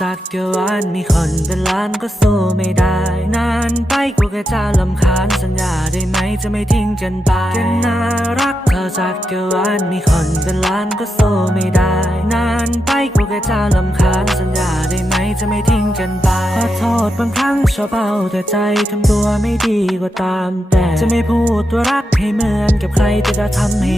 จักรวาลมีคนเป็นล้านก็สู้ไม่ได้ นานไปกูแค่จะลำคาญสัญญาได้ไหมจะไม่ทิ้งกันไปกันน่ารักเธอจักรวาลมีคนเป็นล้านก็สู้ไม่ได้ นานไปกูแค่จะลำคาญสัญญาได้ไหม จะไม่ทิ้งกันไป ขอโทษบางครั้งชอบเอาแต่ใจทำตัวไม่ดีก็ตามแต่จะไม่พูดตัวรักให้เหมือนกับใครแต่จะทำให้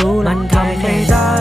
รู้มันทำไม่ได้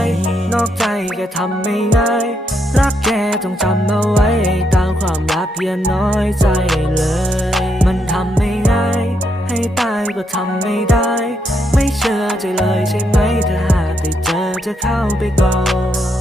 นอกใจก็ทำไม่ง่าย รักแกต้องจำเอาไว้ตามความรักอย่าน้อยใจเลย มันทำไม่ง่าย ให้ตายก็ทำไม่ได้ ไม่เชื่อใจเลยใช่ไหมถ้าหากได้เจอจะเข้าไปก่อน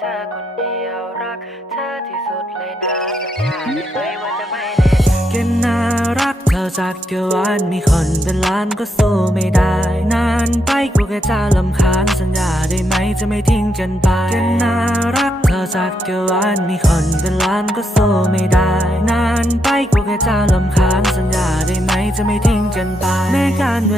เธอคนเดียวรัก เธอที่สุดเลยนะสัญญาได้ไหมว่าจะไม่เล่นแกน่ารักเธอจักรวาลมีคนเป็นล้านก็สู้ไม่ได้ นานไปกูแค่จะลำคาญสัญญาได้ไหมจะไม่ทิ้งกันไปแกน่ารักเธอจักรวาลมีคนเป็นล้านก็สู้ไม่ได้ นานไปกูแค่จะลำคาญสัญญาได้ไหมจะไม่ทิ้งกันไปแม้การเว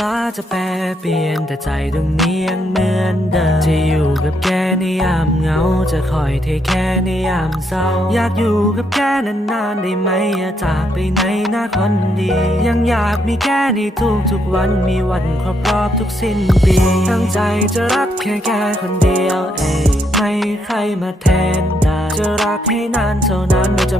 ลาจะแปรเปลี่ยนแต่ใจตรงนี้ยังเหมือนเดิมจะอยู่ กับแกในยามเหงา จะคอยเทแค่ในยามเศร้า อยากอยู่กับแกนานๆได้ไหมอย่าจากไปไหนนะคนดี ยังอยากมีแกในทุกทุกๆวันมีวันครบรอบทุกสิ้นปี ตั้งใจจะรักแค่แกคนเดียวเองไม่ใครมาแทนได้จะรักให้นานเท่านั้นไม่จะ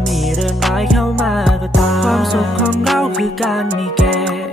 มีเรื่องร้ายเข้ามาก็ตามความสุขของเราคือการมีแก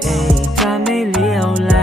เองจะไม่เลี้ยวแล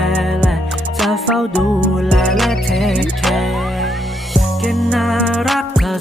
และจะเฝ้าดูแลและเท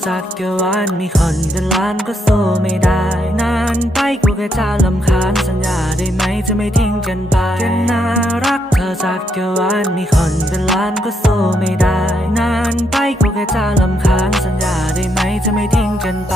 จักรวาลมีคนเป็นล้านก็สู้ไม่ได้ นานไปกูแค่จะลำคาญสัญญาได้ไหมจะไม่ทิ้งกันไปแกน่ารักเธอจักรวาลมีคนเป็นล้านก็สู้ไม่ได้ นานไปกูแค่จะลำคาญสัญญาได้ไหมจะไม่ทิ้งกันไป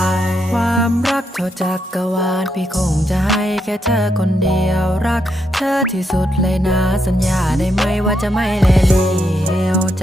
ความรักเท่าจักรวาลพี่คงจะให้แค่เธอคนเดียวรัก เธอที่สุดเลยนะสัญญาได้ไหมว่าจะไม่เลี้ยวใจ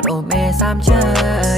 อดโอเมสามเช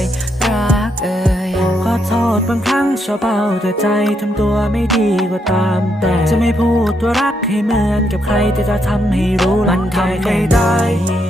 ยรักเอ่ยขอโทษบางครั้งชอบเอาแต่ใจทำตัวไม่ดีก็ตาม แต่จะไม่พูดตัวรักให้เหมือนกับใครแต่จะทำให้รู้มันทำไม่ได้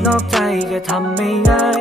นอกใจก็ทำไม่ง่าย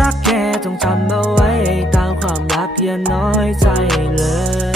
รักแกต้องจำเอาไว้ตามความรักอย่าน้อยใจเล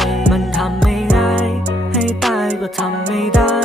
ย มันทำไม่ง่าย ให้ตายก็ทำไม่ได้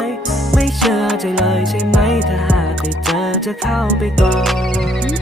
ไม่เชื่อใจเลยใช่ไหมถ้าหากได้เจอจะเข้าไปก่อน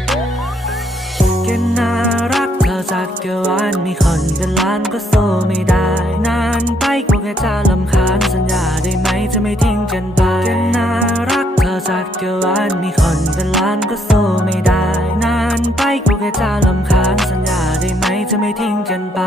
แกน่ารักเธอจากเกวานมีคนเป็นล้านก็โซไม่ได้ นานไปกูแค่จะลำคาญสัญญาได้ไหมจะไม่ทิ้งกันไปแกน่ารักเธอจากเกวานมีคนเป็นล้านก็โซไม่ได้ นานไปกูแค่จะลำคาญสัญญาได้ไหมจะไม่ทิ้งกันไป